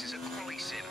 This is a quali sim.